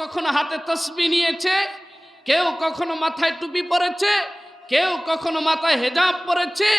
কখনো হাতে তসবি নিয়েছে, কেউ কখনো মাথায় টুপি পরেছে, কেউ কখনো মাথায় হেজাব পরেছে,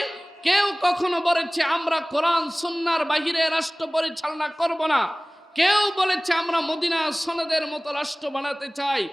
কেউ কখনো বলেছে, আমরা কোরআন, সুন্নার বাহিরে রাষ্ট্র পরিচালনা করব না। কেউ বলেছে, আমরা মদিনা সনদের মতো রাষ্ট্র বানাতে চাই।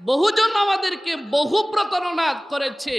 বহুজন আমাদেরকে বহু প্রতারণা করেছে,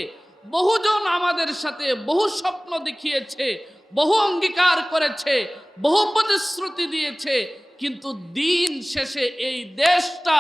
বহুজন আমাদের সাথে বহু স্বপ্ন দেখিয়েছে, বহু অঙ্গীকার করেছে, বহু প্রতিশ্রুতি দিয়েছে কিন্তু দিন শেষে এই দেশটা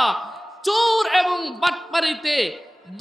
চোর এবং বাটপারিতে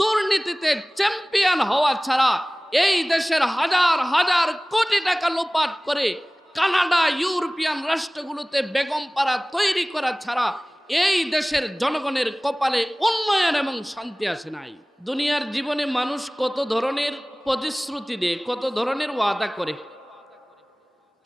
দুর্নীতিতে চ্যাম্পিয়ন হওয়া ছাড়া এই দেশের হাজার হাজার কোটি টাকা লোপাট করে কানাডা, ইউরোপিয়ান রাষ্ট্রগুলোতে বেগম পাড়া তৈরি করা ছাড়া এই দেশের জনগণের কপালে উন্নয়ন এবং শান্তি আসে নাই। দুনিয়ার জীবনে মানুষ কত ধরনের প্রতিশ্রুতি দেয়, কত ধরনের ওয়াদা করে?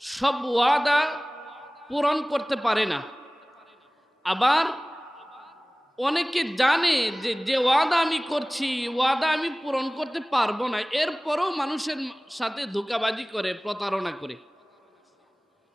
সব ওয়াদা পূরণ করতে পারে না। আবার অনেকে জানে যে যে ওয়াদা আমি করছি, ওয়াদা আমি পূরণ করতে পারব না, এরপরও মানুষের সাথে ধোকাবাজি করে, প্রতারণা করে।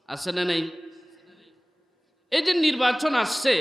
আসে না নেই? এই যে নির্বাচন আসছে,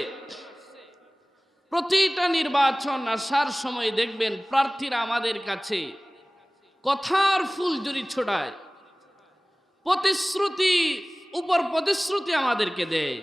প্রতিটা নির্বাচন আসার সময় দেখবেন প্রার্থীরা আমাদের কাছে কথার ফুল জুড়ি ছোড়ায়, প্রতিশ্রুতি উপর প্রতিশ্রুতি আমাদেরকে দেয়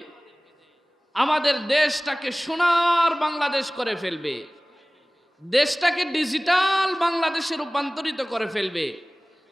আমাদের দেশটাকে সোনার বাংলাদেশ করে ফেলবে। দেশটাকে ডিজিটাল বাংলাদেশে রূপান্তরিত করে ফেলবে।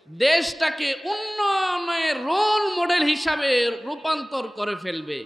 দেশটাকে উন্নয়নের রোল মডেল হিসাবে রূপান্তর করে ফেলবে।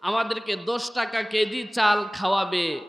আমাদেরকে দশ টাকা কেজি চাল খাওয়াবে।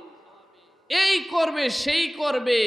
এই করবে, সেই করবে।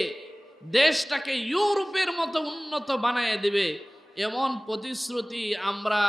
দেশটাকে ইউরোপের মতো উন্নত বানিয়ে দেবে। এমন প্রতিশ্রুতি আমরা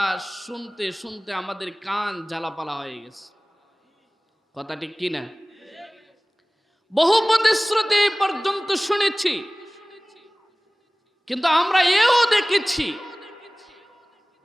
শুনতে শুনতে আমাদের কান জ্বালাপালা হয়ে গেছে। কথা ঠিক কিনা বহু প্রতিশ্রুতি পর্যন্ত শুনেছি। কিন্তু আমরা এও দেখেছি,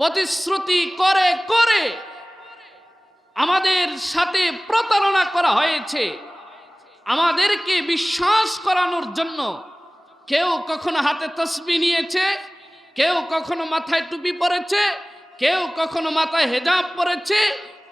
প্রতিশ্রুতি করে করে আমাদের সাথে প্রতারণা করা হয়েছে। আমাদেরকে বিশ্বাস করানোর জন্য কেউ কখনো হাতে তসবি নিয়েছে কেউ কখনো মাথায় টুপি পরেছে, কেউ কখনো মাথায় হেজাব পরেছে,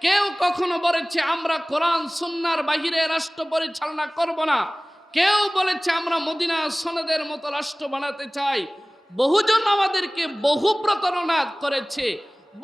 কেউ কখনো বলেছে, আমরা কোরআন, সুন্নার বাহিরে রাষ্ট্র পরিচালনা করব না। কেউ বলেছে, আমরা মদিনা সনদের মতো রাষ্ট্র বানাতে চাই। বহুজন আমাদেরকে বহু প্রতারণা করেছে,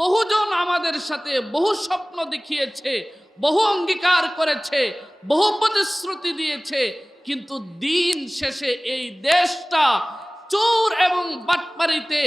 বহুজন আমাদের সাথে বহু স্বপ্ন দেখিয়েছে, বহু অঙ্গীকার করেছে, বহু প্রতিশ্রুতি দিয়েছে, কিন্তু দিন শেষে এই দেশটা চোর এবং বাটপারিতে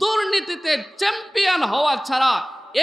দুর্নীতিতে চ্যাম্পিয়ন হওয়া ছাড়া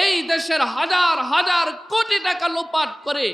এই দেশের হাজার হাজার কোটি টাকা লোপাট করে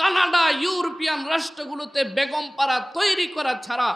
কানাডা, ইউরোপিয়ান রাষ্ট্রগুলোতে বেগম পাড়া তৈরি করা ছাড়া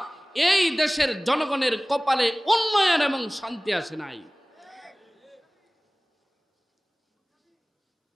এই দেশের জনগণের কপালে উন্নয়ন এবং শান্তি আসে নাই।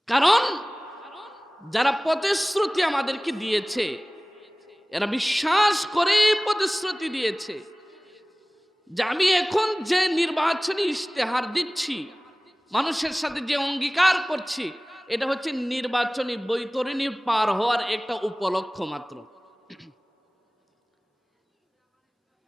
কারণ যারা প্রতিশ্রুতি আমাদেরকে দিয়েছে, এরা বিশ্বাস করে প্রতিশ্রুতি দিয়েছে। যে আমি এখন যে নির্বাচনী ইশতেহার দিচ্ছি, মানুষের সাথে যে অঙ্গীকার করছি, এটা হচ্ছে নির্বাচনী বৈতরণী পার হওয়ার একটা উপলক্ষ মাত্র।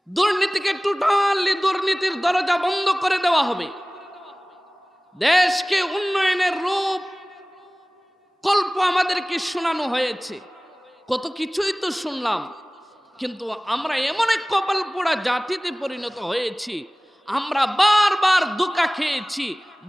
দুর্নীতিকে টোটালি দুর্নীতির দরজা বন্ধ করে দেওয়া হবে। দেশকে উন্নয়নের রূপ, কল্প আমাদেরকে শোনানো হয়েছে। কত কিছুই তো শুনলাম। কিন্তু আমরা এমন এক কপাল পোড়া জাতিতে পরিণত হয়েছি। আমরা বারবার দোকা খেয়েছি,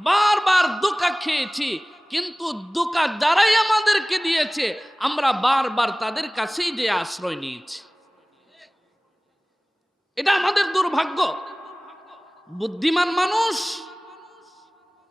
বারবার দোকা খেয়েছি, কিন্তু দোকা যারাই আমাদেরকে দিয়েছে, আমরা বারবার তাদের কাছেই যে আশ্রয় নিয়েছি। এটা আমাদের দুর্ভাগ্য। বুদ্ধিমান মানুষ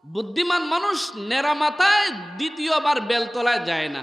বুদ্ধিমান মানুষ নেড়া মাথায় দ্বিতীয়বার বেলতলায় যায় না।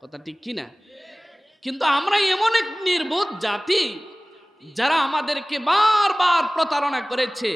কথা ঠিক কি না? কিন্তু আমরা এমন এক নির্বোধ জাতি যারা আমাদেরকে বারবার প্রতারণা করেছে,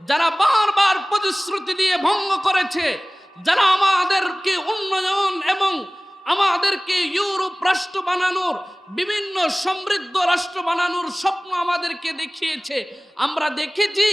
যারা বারবার প্রতিশ্রুতি দিয়ে ভঙ্গ করেছে, যারা আমাদেরকে উন্নয়ন এবং আমাদেরকে ইউরোপ রাষ্ট্র বানানোর, বিভিন্ন সমৃদ্ধ রাষ্ট্র বানানোর স্বপ্ন আমাদেরকে দেখিয়েছে। আমরা দেখেছি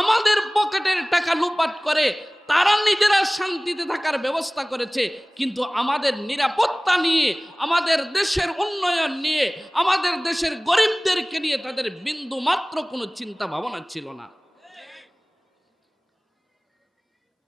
আমাদের পকেটের টাকা লুপাট করে তারা নিজেরা শান্তিতে থাকার ব্যবস্থা করেছে, কিন্তু আমাদের নিরাপত্তা নিয়ে, আমাদের দেশের উন্নয়ন নিয়ে, আমাদের দেশের গরিবদেরকে নিয়ে তাদের বিন্দু মাত্র কোনো চিন্তা ভাবনা ছিল না।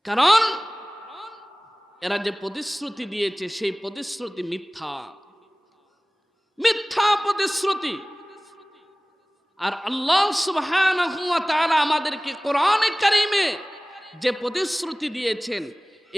কারণ এরা যে প্রতিশ্রুতি দিয়েছে, সেই প্রতিশ্রুতি মিথ্যা। মিথ্যা প্রতিশ্রুতি। আর আল্লাহ সুবহানাহু ওয়া তাআলা আমাদেরকে কোরআনে কারিমে যে প্রতিশ্রুতি দিয়েছেন,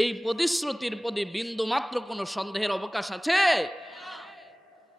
এই প্রতিশ্রুতির প্রতি বিন্দু মাত্র কোনো সন্দেহের অবকাশ আছে?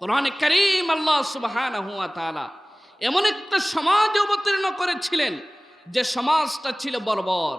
কোরআনে কারিম আল্লাহ সুবহানাহু ওয়া তাআলা এমন একটা সমাজ অবতীর্ণ করেছিলেন, যে সমাজটা ছিল বর্বর,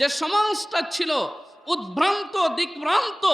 যে সমাজটা ছিল উদ্ভ্রান্ত, দিকভ্রান্ত,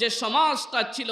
যে সমাজটা ছিল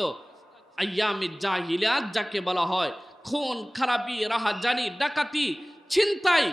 যাকে বলা হয় খুন, খারাপি, রাহাজানি, ডাকাতি, ছিনতাই,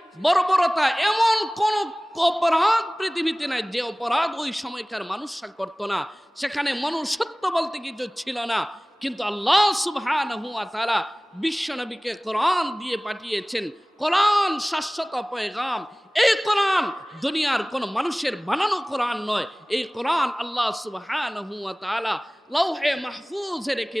বর্বরতা, এমন কোন অপরাধ পৃথিবীতে নাই, যে অপরাধ ওই সময়কার মানুষরা করতো না। সেখানে মনুষ্যত্ব বলতে কিছু ছিল না। কিন্তু আল্লাহ সুবহানাহু ওয়া তাআলা বিশ্বনবীকে কোরআন দিয়ে পাঠিয়েছেন। কোরআন শাশ্বত পয়গাম। এই কোরআন দুনিয়ার কোন মানুষের বানানো কোরআন নয়। এই কোরআন আল্লাহ সুবহানাহু ওয়া তাআলা লৌহে মাহফুজে রেখে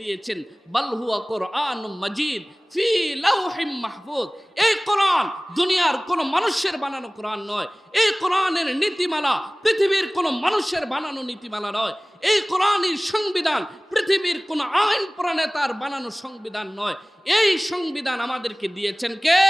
দিয়েছেন। বাল হুয়া কোরআন মাজিদ, ফি লৌহিম মাহফুজ। এই কোরআন দুনিয়ার কোন মানুষের বানানো কোরআন নয়। এই কোরআনের নীতিমালা পৃথিবীর কোন মানুষের বানানো নীতিমালা নয়। এই কোরআনের সংবিধান, পৃথিবীর কোন আইন প্রণেতার বানানো সংবিধান নয়। এই সংবিধান আমাদেরকে দিয়েছেন কে?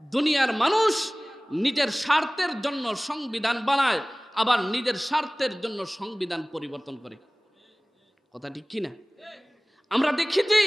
দুনিয়ার মানুষ নিজের স্বার্থের জন্য সংবিধান বানায়। আবার নিজের স্বার্থের জন্য সংবিধান পরিবর্তন করে। কথা ঠিক কিনা? আমরা দেখেছি,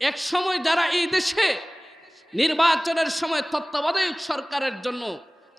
এক সময় যারা এই দেশে নির্বাচনের সময় তত্ত্বাবধায়ক সরকারের জন্য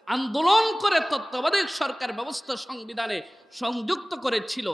আন্দোলন করে তত্ত্বাবধায়ক সরকার ব্যবস্থা সংবিধানে সংযুক্ত করেছিল,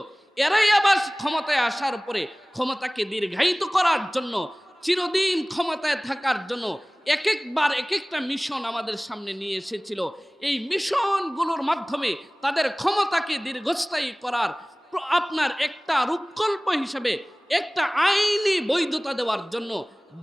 এরাই আবার ক্ষমতায় আসার পরে ক্ষমতাকে দীর্ঘায়িত করার জন্য, চিরদিন ক্ষমতায় থাকার জন্য এক একবার এক একটা মিশন আমাদের সামনে নিয়ে এসেছিল। এই মিশনগুলোর মাধ্যমে তাদের ক্ষমতাকে দীর্ঘস্থায়ী করার আপনার একটা রূপকল্প হিসেবে, একটা আইনি বৈধতা দেওয়ার জন্য,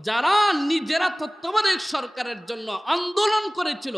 যারা নিজেরা তত্ত্বাবধায়ক সরকারের জন্য আন্দোলন করেছিল,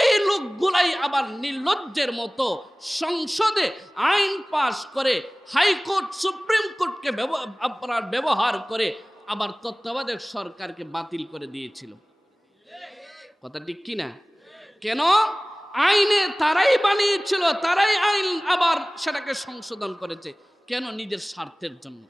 এই লোকগুলাই আবার নির্লজ্জের মতো সংসদে আইন পাশ করে, হাইকোর্ট, সুপ্রিম কোর্টকে আপনার ব্যবহার করে আবার তত্ত্বাবধায়ক সরকারকে বাতিল করে দিয়েছিল। কথা ঠিক কিনা কেন? আইনে তারাই বানিয়েছিল, তারাই আইন আবার সেটাকে সংশোধন করেছে। কেন? নিজের স্বার্থের জন্য।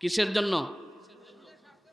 কিসের জন্য?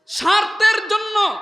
স্বার্থের জন্য।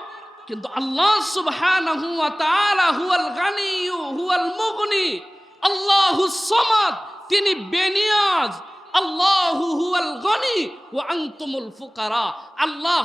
কিন্তু আল্লাহ সুবহানাহু ওয়া তাআলা হুয়াল গানিয়্যু, হুয়াল মুগনি আল্লাহুস সামাদ, তিনি বেনিয়াজ। আল্লাহু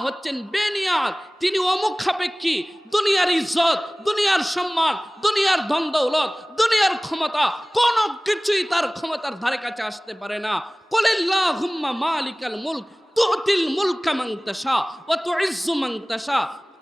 হচ্ছেন বেনিয়াজ, তিনি অমুখাপেক্ষী, দুনিয়ার ইজ্জত, দুনিয়ার সম্মান, দুনিয়ার ধন দৌলত, দুনিয়ার ক্ষমতা, কোনো কিছুই তার ক্ষমতার ধারে কাছে আসতে পারে না। কলিল্লাহুম্মা মালিকাল মুলক, তুতিল মুলকা মান তাশা ওয়া তুইজ্জু মান তাশা।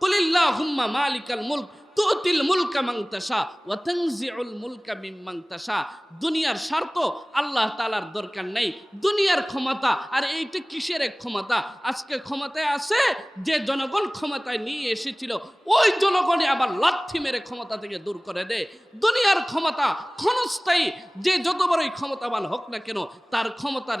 কুলিল্লাহুম্মা মালিকাল মুলক তুতিল মুলকা মান তাশা ওয়া তানজিউল মুলকা মিম্মান তাশা। দুনিয়ার স্বার্থ আল্লাহ তাআলার দরকার নেই। দুনিয়ার ক্ষমতা, আর এইটা কিসের এক ক্ষমতা? আজকে ক্ষমতায় আছে, যে জনগণ ক্ষমতায় নিয়ে এসেছিল, ওই জনগণে আবার লাথি মেরে ক্ষমতা থেকে দূর করে দেয়। দুনিয়ার ক্ষমতা ক্ষণস্থায়ী, যে যত বড়ই ক্ষমতাবান হোক না কেন, তার ক্ষমতার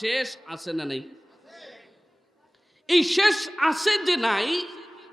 শেষ আছে না নেই? এই শেষ আছে যে নাই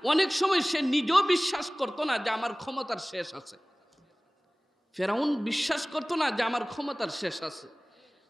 অনেক সময় সে নিজেও বিশ্বাস করতো না যে আমার ক্ষমতার শেষ আছে। ফেরাউন বিশ্বাস করতো না যে আমার ক্ষমতার শেষ আছে।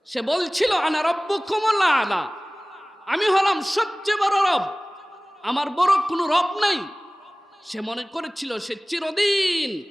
সে বলছিল, আনা রব্বু কমলা আলা আমি হলাম সবচেয়ে বড় রব। আমার বড় কোনো রব নাই। সে মনে করেছিল, সে চিরদিন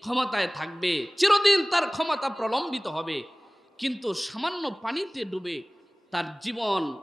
ক্ষমতায় থাকবে। চিরদিন তার ক্ষমতা প্রলম্বিত হবে। কিন্তু সামান্য পানিতে ডুবে তার জীবন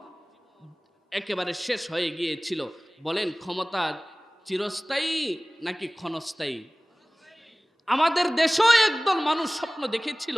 একেবারে শেষ হয়ে গিয়েছিল। বলেন, ক্ষমতা চিরস্থায়ী নাকি ক্ষণস্থায়ী? আমাদের দেশেও একদল মানুষ স্বপ্ন দেখেছিল,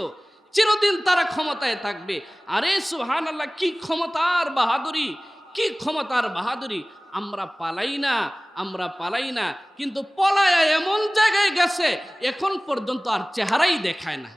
চিরদিন তারা ক্ষমতায় থাকবে। আরে সুহান আল্লাহ কি ক্ষমতার বাহাদুরি, কি ক্ষমতার বাহাদুরি। আমরা পালাই না, আমরা পালাই না, কিন্তু পলায় এমন জায়গায় গেছে, এখন পর্যন্ত আর চেহারাই দেখায় না।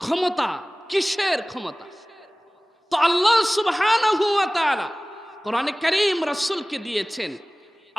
ক্ষমতা, কিসের ক্ষমতা? তো আল্লাহ সুবহান কোরআনে করিম রসুলকে দিয়েছেন,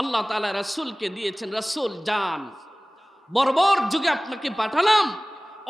আল্লাহ তালা রসুলকে দিয়েছেন, রসুল জান। বর্বর যুগে আপনাকে পাঠালাম,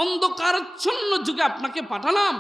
অন্ধকারচ্ছন্ন যুগে আপনাকে পাঠালাম,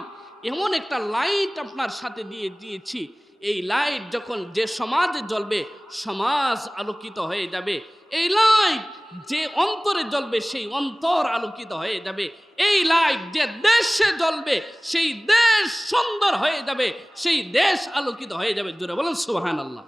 এমন একটা লাইট আপনার সাথে দিয়ে দিয়েছি। এই লাইট যখন যে সমাজে জ্বলবে, সমাজ আলোকিত হয়ে যাবে। এই লাইট যে অন্তরে জ্বলবে, সেই অন্তর আলোকিত হয়ে যাবে। এই লাইট যে দেশে জ্বলবে, সেই দেশ সুন্দর হয়ে যাবে। সেই দেশ আলোকিত হয়ে যাবে। জোরে বলেন সুবাহান আল্লাহ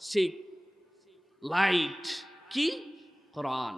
সেই লাইট কি? কোরআন।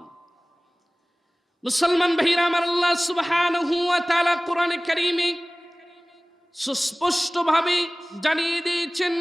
মুসলমান ভাইরা, আমার আল্লাহ সুবহানাহু ওয়া তাআলা কোরআনে কারীমে সুস্পষ্টভাবে জানিয়ে দিয়েছেন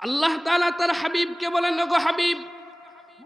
আল্লাহ তাআলা তার হাবিবকে বলেন, ওগো হাবিব,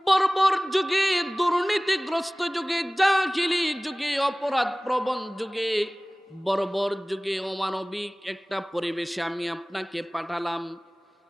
বর্বর যুগে, দুর্নীতিগ্রস্ত যুগে, জাহিলি যুগে, অপরাধ প্রবণ যুগে বর্বর যুগে অমানবিক একটা পরিবেশে আমি আপনাকে পাঠালাম।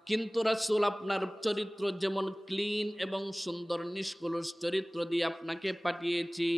কিন্তু রাসূল আপনার চরিত্র যেমন ক্লিন এবং সুন্দর নিষ্কলুষ চরিত্র দিয়ে আপনাকে পাঠিয়েছি,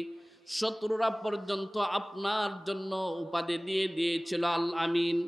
শত্রুরা পর্যন্ত আপনার জন্য উপাধি দিয়ে দিয়েছিল আল আমিন।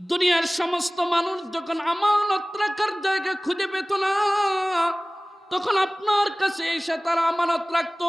দুনিয়ার সমস্ত মানুষ যখন আমানত রাখার জায়গা খুঁজে পেত না, তখন আপনার কাছে এসে তারা আমানত রাখতো।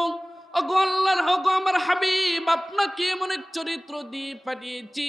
অগো আল্লাহর হগো আমার হাবিব, আপনাকে এমন এক চরিত্র দিয়ে পাঠিয়েছি,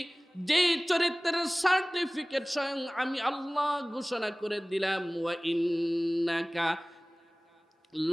যেই চরিত্রের সার্টিফিকেট স্বয়ং আমি আল্লাহ ঘোষণা করে দিলাম, ওয়া ইন্নাকা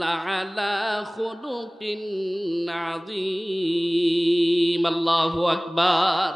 লাআলা খুলুকিন আযীম, আল্লাহু আকবার।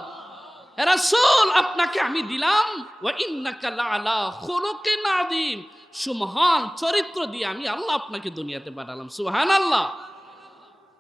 রাসূল, আপনাকে আমি দিলাম, ওয়া ইন্নাকা লাআলা খুলুকিন আযীম। সুমহান চরিত্র দিয়ে আমি আল্লাহ আপনাকে দুনিয়াতে পাঠালাম, সুবহানাল্লাহ।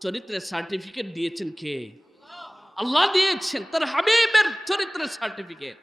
চরিত্রের সার্টিফিকেট দিয়েছেন কে? আল্লাহ দিয়েছেন, তার হাবিবের চরিত্রের সার্টিফিকেট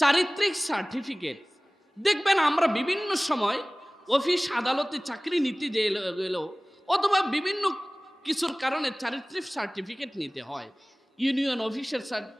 চারিত্রিক সার্টিফিকেট দেখবেন আমরা বিভিন্ন সময় অফিস আদালতে চাকরি নিতে যে গেল অথবা বিভিন্ন কিছুর কারণে চারিত্রিক সার্টিফিকেট নিতে হয়। ইউনিয়ন অফিসের সার-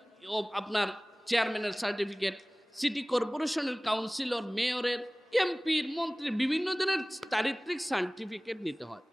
আপনার চেয়ারম্যানের সার্টিফিকেট সিটি কর্পোরেশনের কাউন্সিলর মেয়রের এমপির মন্ত্রীর বিভিন্ন জনের চারিত্রিক সার্টিফিকেট নিতে হয়।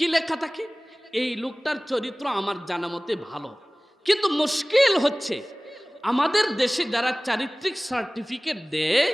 কি লেখা থাকে এই লোকটার চরিত্র আমার জানা মতে ভালো। কিন্তু মুশকিল হচ্ছে, আমাদের দেশে যারা চারিত্রিক সার্টিফিকেট দেয়,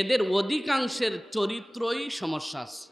এদের অধিকাংশের চরিত্রই সমস্যা আছে।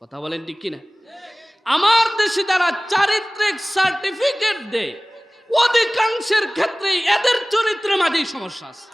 কথা বলেন ঠিক কিনা? আমার দেশে যারা চারিত্রিক সার্টিফিকেট দেয়, অধিকাংশের ক্ষেত্রে এদের চরিত্রের মাঝেই সমস্যা আছে।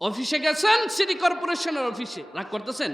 অফিসে গেছেন, সিটি কর্পোরেশনের অফিসে। রাগ করতেছেন?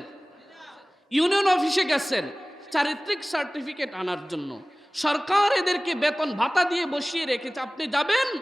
ইউনিয়ন অফিসে গেছেন চারিত্রিক সার্টিফিকেট আনার জন্য। সরকার এদেরকে বেতন ভাতা দিয়ে বসিয়ে রেখেছে। আপনি যাবেন,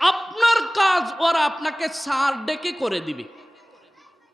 আপনার কাজ ওরা আপনাকে সার ডেকে করে দিবে।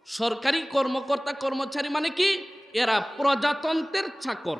সরকারি কর্মকর্তা, কর্মচারী মানে কি? এরা প্রজাতন্ত্রের চাকর।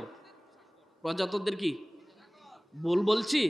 প্রজাতন্ত্রের কি? ভুল বলছি।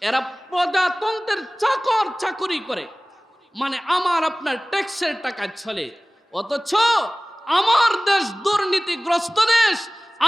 এরা প্রজাতন্ত্রের চাকর, চাকরি করে। মানে আমার আপনার ট্যাক্সের টাকা চলে। অথচ আমার দেশ দুর্নীতিগ্রস্ত দেশ,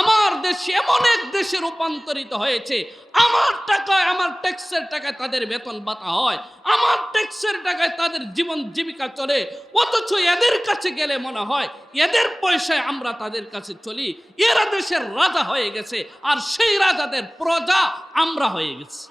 আমার দেশ এমন এক দেশে রূপান্তরিত হয়েছে, আমার টাকায়, আমার ট্যাক্সের টাকায় তাদের বেতন ভাতা হয়, আমার ট্যাক্সের টাকায় তাদের জীবন জীবিকা চলে, অথচ এদের কাছে গেলে মনে হয়, এদের পয়সায় আমরা তাদের কাছে চলি, এরা দেশের রাজা হয়ে গেছে, আর সেই রাজাদের প্রজা আমরা হয়ে গেছি।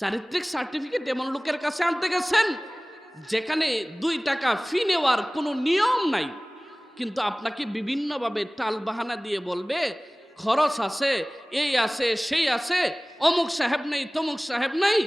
চারিত্রিক সার্টিফিকেট এমন লোকের কাছে আনতে গেছেন যেখানে দুই টাকা ফি নেওয়ার কোনো নিয়ম নাই, কিন্তু আপনাকে বিভিন্নভাবে টাল বাহানা দিয়ে বলবে, খরচ আছে, এই আছে, সেই আছে, অমুক সাহেব নেই, তমুক সাহেব নেই,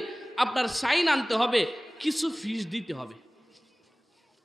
আপনার সাইন আনতে হবে, কিছু ফিস দিতে হবে।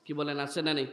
কি বলেন, আছে না নেই?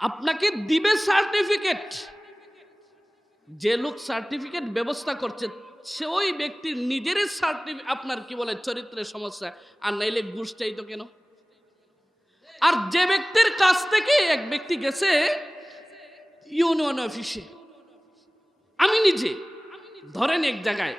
আপনাকে দিবে সার্টিফিকেট যে লোক সার্টিফিকেট ব্যবস্থা করছে, সে ওই ব্যক্তির নিজেরই সার্টিফিকেট আপনার কি বলে, চরিত্রের সমস্যা, আর নাইলে ঘুষ চাইতো কেন? আর যে ব্যক্তির কাছ থেকে এক ব্যক্তি গেছে, ইউনিয়ন অফিসে। আমি নিজে, ধরেন এক জায়গায়,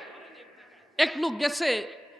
এক লোক গেছে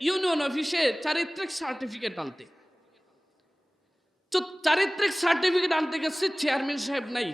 ইউনিয়ন অফিসে চারিত্রিক সার্টিফিকেট আনতে। তো চারিত্রিক সার্টিফিকেট আনতে গেছে চেয়ারম্যান সাহেব নাই।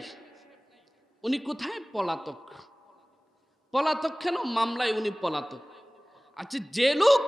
উনি কোথায়? পলাতক। পলাতক কেন? মামলায় উনি পলাতক। আচ্ছা যে লোক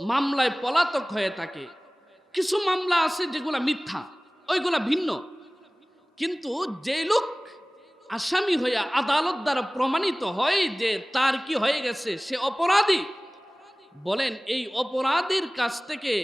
মামলায় পলাতক হয়ে থাকে কিছু মামলা আছে যেগুলা মিথ্যা, ওইগুলা ভিন্ন। কিন্তু যে লোক আসামি হইয়া আদালত দ্বারা প্রমাণিত হয় যে তার কি হয়ে গেছে, সে অপরাধী। বলেন, এই অপরাধীর কাছ থেকে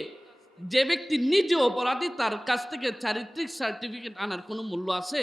যে ব্যক্তি নিজে অপরাধী, তার কাছ থেকে চারিত্রিক সার্টিফিকেট আনার কোনো মূল্য আছে?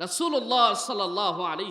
রাসূলুল্লাহ সাল্লাহ আলী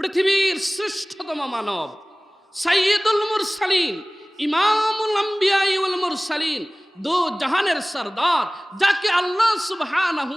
পৃথিবীর শ্রেষ্ঠতম মানব সাইয়দুল মুরসালিন ইমামুল আম্বিয়া ওয়াল দু জাহানের সরদার, যাকে আল্লাহ সুবহানাহু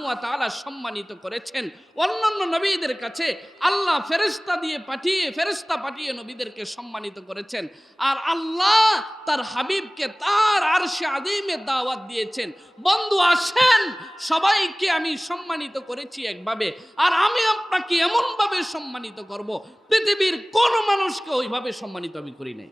সম্মানিত করেছেন। অন্যান্য নবীদের কাছে আল্লাহ ফেরেশতা দিয়ে পাঠিয়ে, ফেরেশতা পাঠিয়ে নবীদেরকে সম্মানিত করেছেন। আর আল্লাহ তার হাবিবকে, তার আরশে আদিমে দাওয়াত দিয়েছেন। বন্ধু, আসেন, সবাইকে আমি সম্মানিত করেছি একভাবে। আর আমি আপনাকে এমনভাবে সম্মানিত করব, পৃথিবীর কোন মানুষকে ওইভাবে সম্মানিত আমি করি নাই।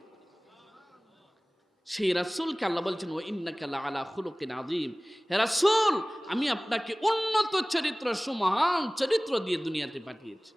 সেই রাসুলকে আল্লাহ বলছেন ও ইন্নাকালা আলা খুলুকিন আজিম হে রাসুল, আমি আপনাকে উন্নত চরিত্র, সুমহান চরিত্র দিয়ে দুনিয়াতে পাঠিয়েছি।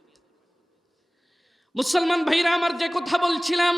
মুসলমান ভাইরা, আমার যে কথা বলছিলাম,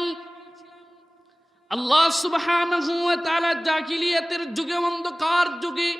আল্লাহ সুবহানাহু ওয়া তাআলা জাহিলিয়াতের যুগে, অন্ধকার যুগে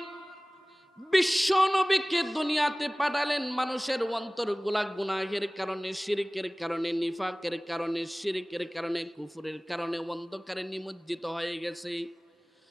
বিশ্ব নবীকে দুনিয়াতে পাঠালেন মানুষের অন্তরগুলা গুনাহের কারণে, শিরিকের কারণে, নিফাকের কারণে, শিরিকের কারণে, কুফুরের কারণে অন্ধকারে নিমজ্জিত হয়ে গেছে।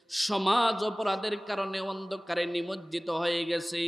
সমাজ অপরাধের কারণে অন্ধকারে নিমজ্জিত হয়ে গেছে।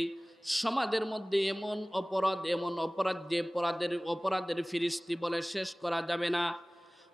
সমাজের মধ্যে এমন অপরাধ এমন অপরাধ যে অপরাধের অপরাধের ফিরিস্তি বলে শেষ করা যাবে না।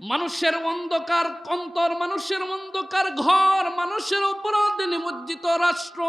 মানুষের অন্ধকার অন্তর, মানুষের অন্ধকার ঘর, মানুষের অপরাধে নিমজ্জিত রাষ্ট্র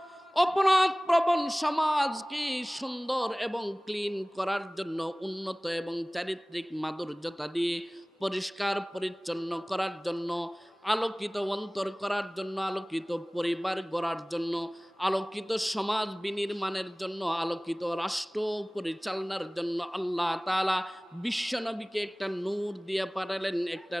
অপরাধ প্রবণ সমাজকে সুন্দর এবং ক্লিন করার জন্য উন্নত এবং চারিত্রিক মাধুর্যতা দিয়ে পরিষ্কার, পরিচ্ছন্ন করার জন্য, আলোকিত অন্তর করার জন্য, আলোকিত পরিবার গড়ার জন্য, আলোকিত সমাজ বিনির্মাণের জন্য, আলোকিত রাষ্ট্র পরিচালনার জন্য আল্লাহ তালা বিশ্বনবীকে একটা নূর দিয়ে পাঠালেন, একটা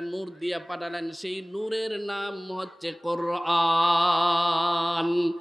নূর দিয়ে পাঠালেন। সেই নূরের নাম হচ্ছে কোরআন।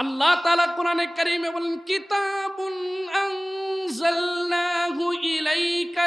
আল্লাহ তালা কোরআনে কারিমে বলেন কিতাবুন আনজালনাহু ইলাইকা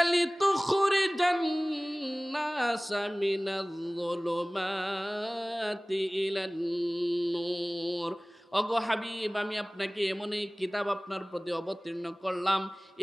অগো হাবিব, আমি আপনাকে এমন এই কিতাব আপনার প্রতি অবতীর্ণ করলাম।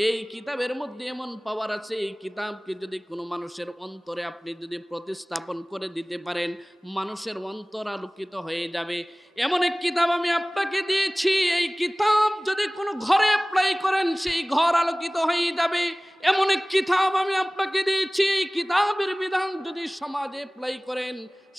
এই কিতাবের মধ্যে এমন পাওয়ার আছে, এই কিতাবকে যদি কোনো মানুষের অন্তরে আপনি যদি প্রতিস্থাপন করে দিতে পারেন, মানুষের অন্তর আলোকিত হয়ে যাবে। এমন এক কিতাব আমি আপনাকে দিয়েছি, এই কিতাব যদি কোনো ঘরে অ্যাপ্লাই করেন, সেই ঘর আলোকিত হয়ে যাবে। এমন এক কিতাব আমি আপনাকে দিয়েছি। কিতাবের বিধান যদি সমাজে অ্যাপ্লাই করেন,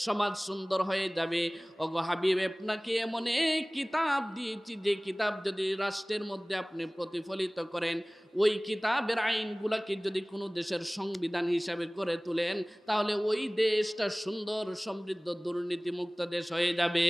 সমাজ সুন্দর হয়ে যাবে। অগো হাবিব, আপনাকে এমন এক কিতাব দিয়েছি, যে কিতাব যদি রাষ্ট্রের মধ্যে আপনি প্রতিফলিত করেন, ওই কিতাবের আইনগুলাকে যদি কোনো দেশের সংবিধান হিসাবে করে তোলেন, তাহলে ওই দেশটা সুন্দর, সমৃদ্ধ, দুর্নীতিমুক্ত দেশ হয়ে যাবে।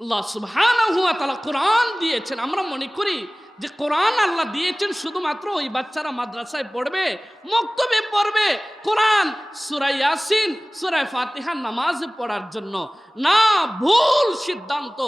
আল্লাহ সুবহানাহু ওয়া তাআলা কোরআন দিয়েছেন। আমরা মনে করি যে কোরআন আল্লাহ দিয়েছেন শুধুমাত্র ওই বাচ্চারা মাদ্রাসায় পড়বে, মক্তবে পড়বে কোরআন সুরাই ইয়াসিন সুরাই ফাতিহা নামাজ পড়ার জন্য। না, ভুল সিদ্ধান্ত,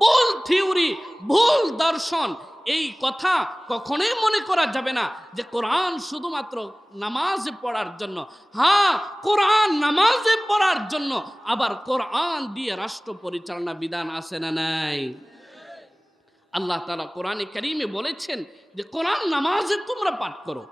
ভুল থিওরি, ভুল দর্শন, এই কথা কখনোই মনে করা যাবে না যে কোরআন শুধুমাত্র নামাজ পড়ার জন্য। হ্যাঁ কোরআন নামাজে পড়ার জন্য, আবার কোরআন দিয়ে রাষ্ট্র পরিচালনা বিধান আছে না নাই? আল্লাহ তালা কোরআনে করিমে বলেছেন যে, কোরআন নামাজে তোমরা পাঠ করো।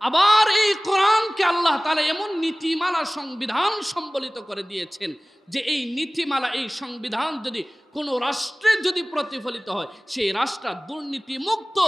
আবার এই কোরআনকে আল্লাহ তালা এমন নীতিমালা, সংবিধান সম্বলিত করে দিয়েছেন যে, এই নীতিমালা, এই সংবিধান যদি কোনো রাষ্ট্রে যদি প্রতিফলিত হয়, সেই রাষ্ট্র দুর্নীতিমুক্ত,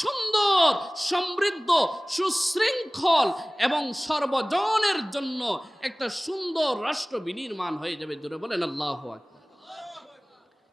সুন্দর, সমৃদ্ধ, সুশৃঙ্খল এবং সর্বজনের জন্য একটা সুন্দর রাষ্ট্র বিনির্মাণ হয়ে যাবে। জোরে বলেন আল্লাহ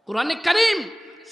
কোরআনে কারিম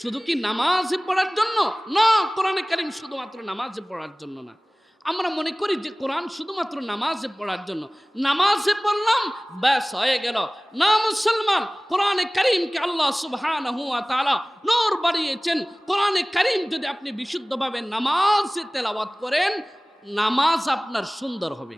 শুধু কি নামাজে পড়ার জন্য? না, কোরআনে কারিম শুধুমাত্র নামাজে পড়ার জন্য না। আমরা মনে করি যে কোরআন শুধুমাত্র নামাজে পড়ার জন্য। নামাজে পড়লাম, ব্যাস, হয়ে গেল। না মুসলমান, কোরআনে করিমকে আল্লাহ সুবহানাহু ওয়া তাআলা নূর বাড়িয়েছেন কোরআনে করিম যদি আপনি বিশুদ্ধভাবে নামাজে তেলাওয়াত করেন, নামাজ আপনার সুন্দর হবে।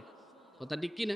কথা ঠিক কি না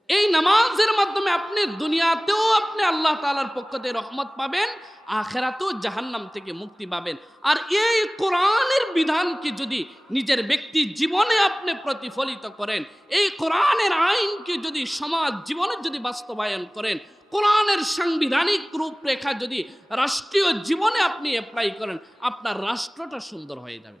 এই নামাজের মাধ্যমে আপনি দুনিয়াতেও আপনি আল্লাহ তালার পক্ষ থেকে রহমত পাবেন, আখেরাতেও জাহান্নাম থেকে মুক্তি পাবেন। আর এই কোরআনের বিধানকে যদি নিজের ব্যক্তি জীবনে আপনি প্রতিফলিত করেন, এই কোরআনের আইনকে যদি সমাজ জীবনে যদি বাস্তবায়ন করেন, কোরআনের সাংবিধানিক রূপরেখা যদি রাষ্ট্রীয় জীবনে আপনি অ্যাপ্লাই করেন, আপনার রাষ্ট্রটা সুন্দর হয়ে যাবে।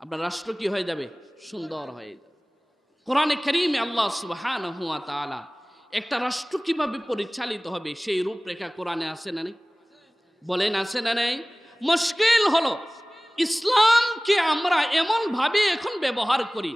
আপনার রাষ্ট্র কি হয়ে যাবে? সুন্দর হয়ে যাবে। কোরআনে করিমে আল্লাহ সুবহান হুয়া তাআলা একটা রাষ্ট্র কীভাবে পরিচালিত হবে, সেই রূপরেখা কোরআনে আছে না নেই? বলেন আছে না নেই? মুশকিল হলো, ইসলামকে আমরা এমন ভাবে এখন ব্যবহার করি,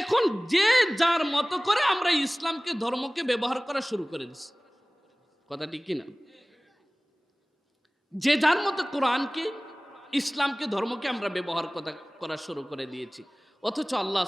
এখন যে যার মতো করে আমরা ইসলামকে, ধর্মকে ব্যবহার করা শুরু করে দিচ্ছি কথাটি ঠিক কিনা? যে যার মতো কোরআনকে, ইসলামকে, ধর্মকে আমরা ব্যবহার করা শুরু করে দিয়েছি। অথচ আল্লাহ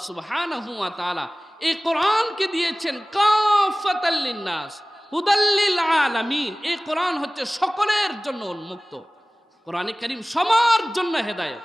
তাআলা এই কোরআনকে দিয়েছেন কাফাতাল নাস হুদাল্লিল আলামিন এই কোরআন হচ্ছে সকলের জন্য উন্মুক্ত। কোরআনে কারীম সবার জন্য হেদায়ত।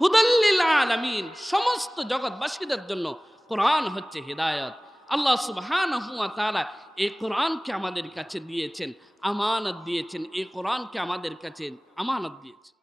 হুদাল্লিল আলামিন সমস্ত জগৎবাসীদের জন্য কোরআন হচ্ছে হেদায়ত। আল্লাহ সুবহানাহু ওয়া তাআলা এই কোরআনকে আমাদের কাছে দিয়েছেন, আমানত দিয়েছেন, এই কোরআনকে আমাদের কাছে আমানত দিয়েছেন।